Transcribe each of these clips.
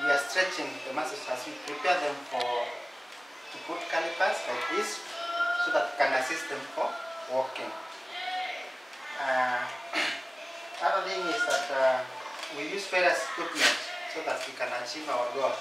we are stretching the muscles as we prepare them for to put calipers like this so that we can assist them for walking. Uh, other thing is that uh, we use various equipment so that we can achieve our goal.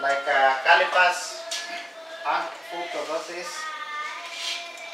Like uh, calipers, arm foot orthosis,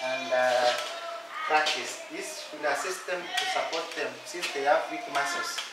and uh, crutches. This will assist them to support them since they have weak muscles.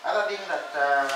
Other thing that uh,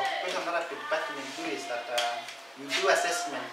occupational therapy department do is that uh, we do assessment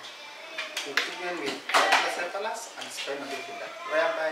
to children with hydrocephalus and spinal bifida, whereby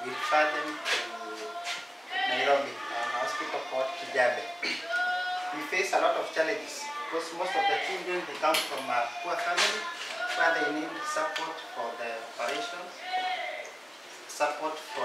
we refer them to Nairobi, an hospital called Kijabe. we face a lot of challenges because most of the children they come from a poor family where they need support for the operations, support for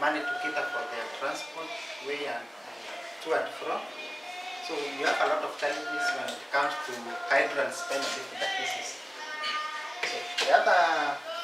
money to cater for their transport, way and to and from. So you have a lot of challenges when it comes to hydro and spinal bifida cases. So the other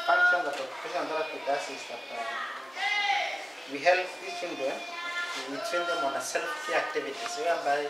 function that occupational therapy does is that uh, we help these children, we train them on a self-care activities whereby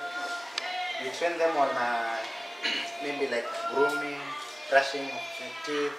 we train them on uh, maybe like grooming, brushing of the teeth,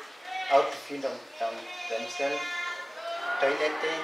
how to feed them, them themselves, toileting.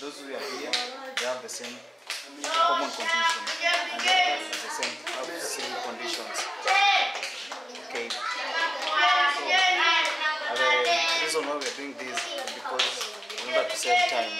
Those who are here, they have the same common condition, and the others the same have the same conditions. Okay. And the reason why we are doing this is because in order to save time.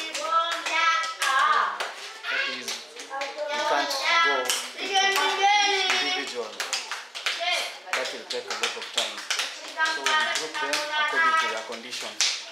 That is, we can't go individual. That will take a lot of time. So we group them according to their conditions.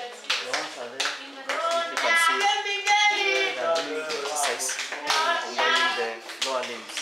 The ones are there, if you can see, they are doing the exercise, combining the lower limbs.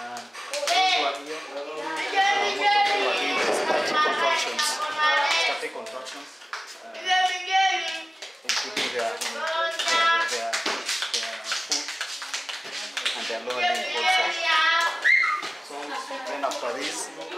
And those who are here, uh, most of them are doing the static contractions. Static contractions, uh, including their, their, their, their foot and their lower limb also. So then after this, we,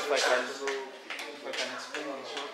if I can, if I can explain in short,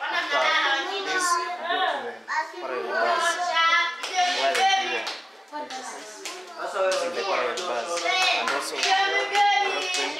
after this, we go to the parallel bars where they do the exercise using the parallel bars and also we have them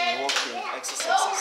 in walking exercises.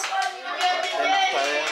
Then after there,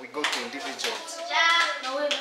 we go to individuals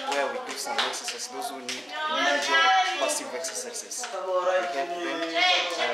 where we do some exercises. Those who need individual passive exercises, we help them. Uh,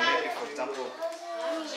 maybe for example, those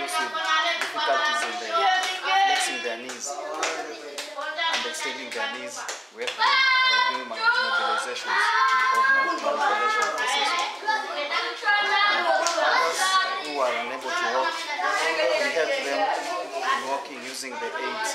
with difficulties in the flexing their knees. And extending their knees, we help them by doing mo- mobilizations of manipulation exercises. Others who are unable to walk, we help them in walking using the aids,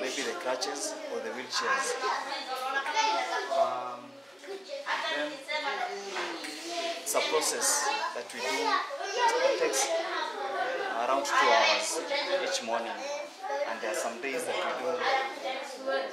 maybe the crutches or the wheelchairs. Um, then it's a process that we do. It takes around two hours each morning. And there are some days that we do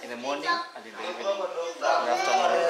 in the morning and in the evening. In the afternoon,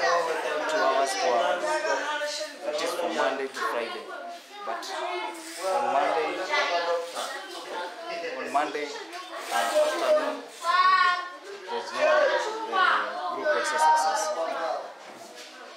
two hours, four hours. That is from Monday to Friday. But on Monday, on Monday uh, afternoon, there's no uh, group exercises.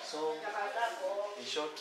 So, in short,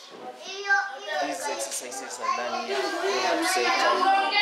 these exercises are done here in order to save time.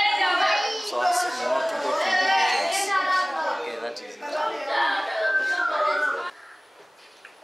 So as we not to go to individuals. Okay, that is it.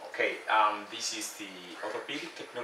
Okay, um, this is the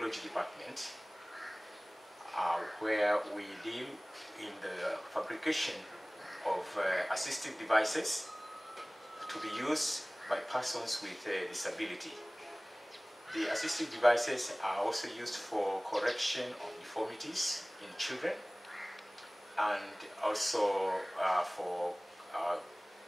technology department uh, where we deal in the fabrication of uh, assistive devices to be used by persons with uh, disability. The assistive devices are also used for correction of deformities in children and also uh, for uh,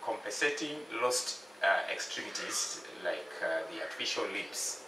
compensating lost uh, extremities like the artificial limbs.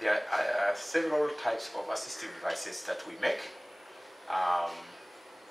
There are uh, several types of assistive devices that we make um,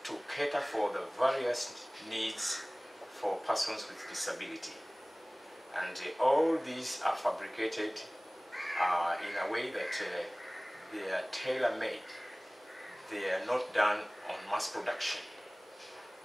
to cater for the various needs for persons with disability. And uh, all these are fabricated uh, in a way that uh, they are tailor-made. They are not done on mass production.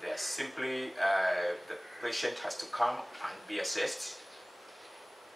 They are simply, uh, the patient has to come and be assessed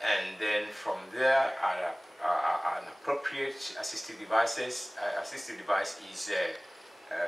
and then from there are, uh, an appropriate assistive devices, uh, assistive device is uh, uh,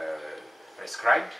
prescribed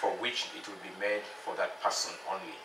for which it will be made for that person only.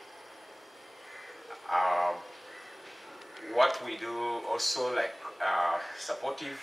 Um, what we do also like uh, supportive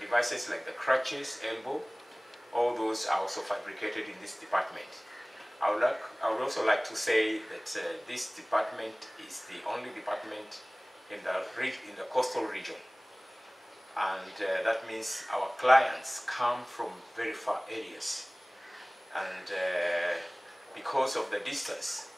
devices like the crutches, elbow, all those are also fabricated in this department. I would, like, I would also like to say that uh, this department is the only department in the, in the coastal region. And uh, that means our clients come from very far areas. And uh, because of the distance,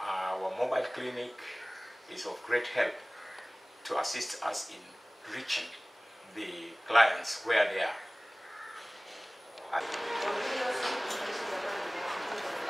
our mobile clinic is of great help to assist us in reaching the clients where they are.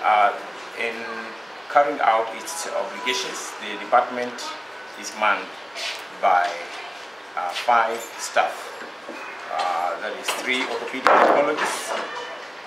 Uh, in carrying out its obligations, the department is manned by uh, five staff. Uh, that is three orthopedic technologists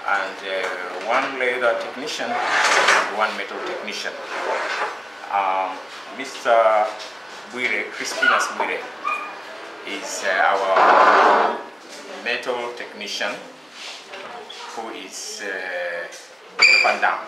and uh, one leather technician and one metal technician. Um, Mr. Buire, Crispinas Buire, is uh, our metal technician who is uh, up and down.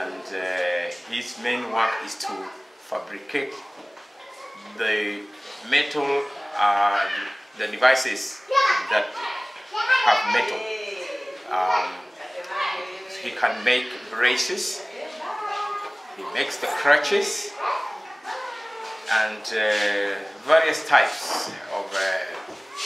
And uh, his main work is to fabricate the metal, uh, the devices that have metal. Um, he can make braces, he makes the crutches, and uh, various types of uh,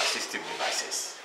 assistive devices.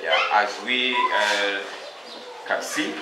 Yeah, as we uh, can see,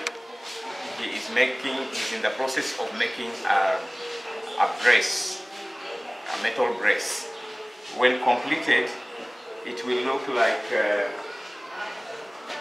he is making, he's in the process of making a, brace, a metal brace. When completed, it will look like uh,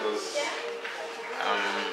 those, um,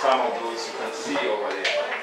some of those you can see over there.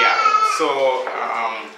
Yeah, so um,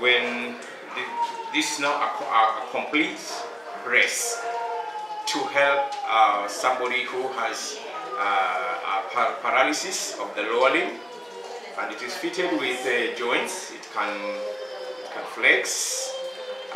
when the, this is now a, a, a complete brace to help uh, somebody who has uh, a par- paralysis of the lower limb, and it is fitted with uh, joints. It can it can flex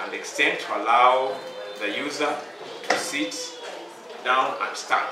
and extend to allow the user to sit down and stand.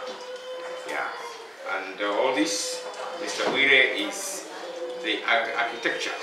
Yeah, and uh, all this, Mr. Wire is the ar- architecture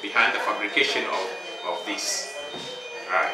behind the fabrication of, of this. Right.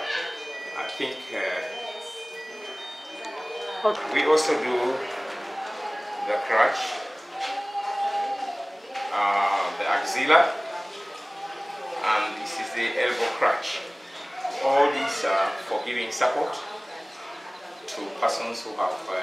I think uh, we also do the crutch, uh, the axilla, and this is the elbow crutch. All these are for giving support to persons who have uh,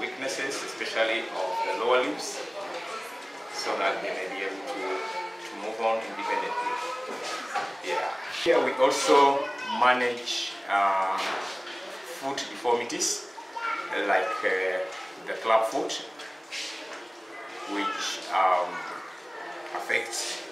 weaknesses, especially of the lower limbs, so that they may be able to, to move on independently. Yeah. Here we also manage uh, foot deformities like uh, the club foot, which um, affects,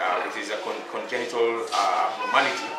uh, it is a con- congenital uh, abnormality.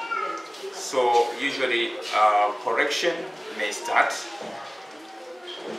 So usually uh, correction may start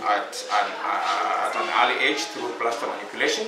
at an, uh, at an early age through plaster manipulation.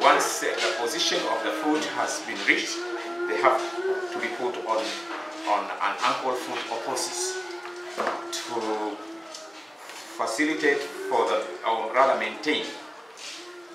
Once the position of the foot has been reached, they have to be put on, on an ankle foot orthosis to facilitate for the, or rather maintain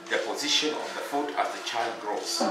the position of the foot as the child grows.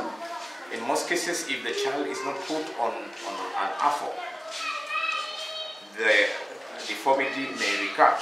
In most cases, if the child is not put on, on an AFO, the deformity may recur,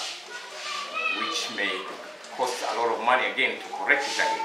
which may cost a lot of money again to correct it again.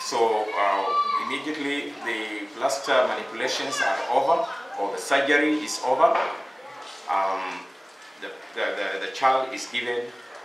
So uh, immediately the plaster manipulations are over or the surgery is over, um, the, the, the, the child is given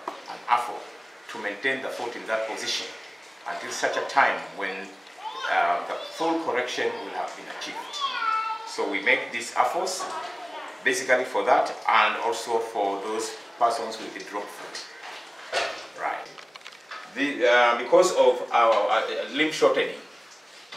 an AFO to maintain the foot in that position until such a time when uh, the full correction will have been achieved. So we make these AFOs basically for that and also for those persons with the drop foot. Right. The, uh, because of our uh, limb shortening,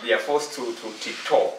they are forced to, to tiptoe.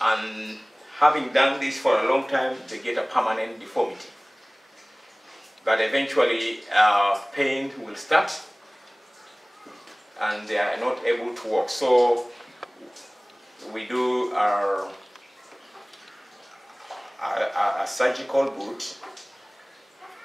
And having done this for a long time, they get a permanent deformity. But eventually, uh, pain will start and they are not able to walk. So we do our, a, a surgical boot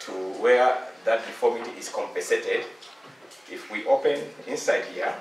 to where that deformity is compensated. If we open inside here,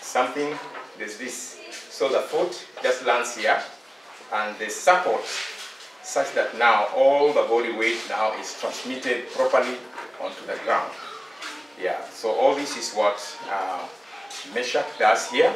something, there's this. So the foot just lands here and the support such that now all the body weight now is transmitted properly onto the ground. Yeah, so all this is what uh, Meshach does here.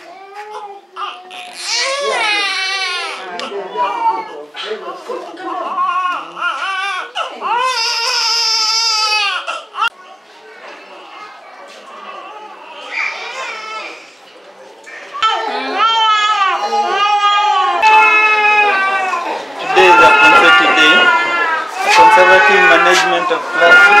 Conservative management of plastic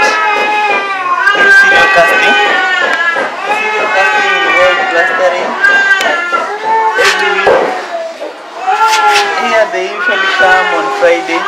through serial casting. Serial casting involves plastering every week. Here they usually come on Fridays.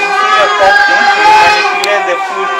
In serial casting, we manipulate the foot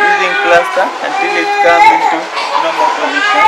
using plaster until it comes into normal position.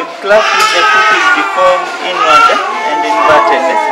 With foot, the foot is deformed inward and inverted.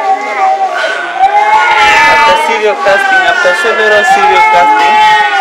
Serial casting, after several serial casting,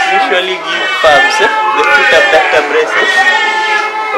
usually give fabs, the foot abductor braces,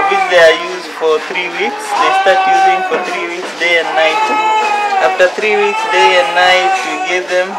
which they are used for three weeks. They start using for three weeks, day and night. After three weeks, day and night, we give them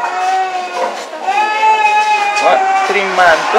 what, three months.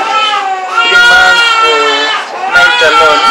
Three months for night alone.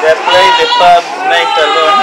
They apply the fabs night alone,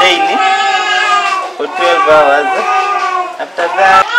daily, for 12 hours. After that,